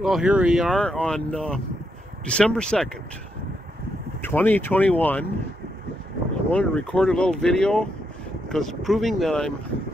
Well, here we are on uh, December 2nd, 2021. I wanted to record a little video because proving that I'm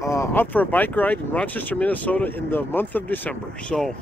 uh, out for a bike ride in Rochester, Minnesota in the month of December. So,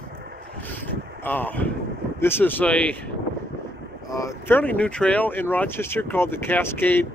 uh, this is a uh, fairly new trail in Rochester called the Cascade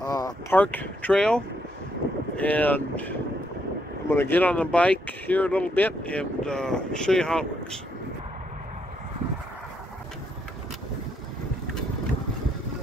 uh, Park Trail. And going to get on the bike here a little bit and uh, show you how it works.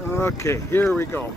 Okay, here we go.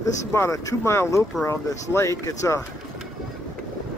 This is about a two mile loop around this lake. It's a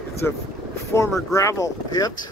it's a former gravel pit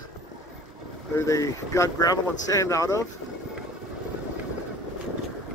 where they got gravel and sand out of.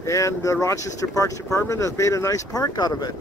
And the Rochester Parks Department has made a nice park out of it.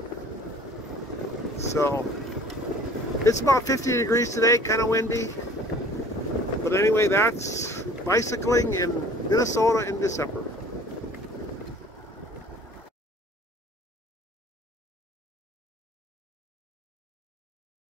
So it's about 50 degrees today, kind of windy. But anyway, that's bicycling in Minnesota in December.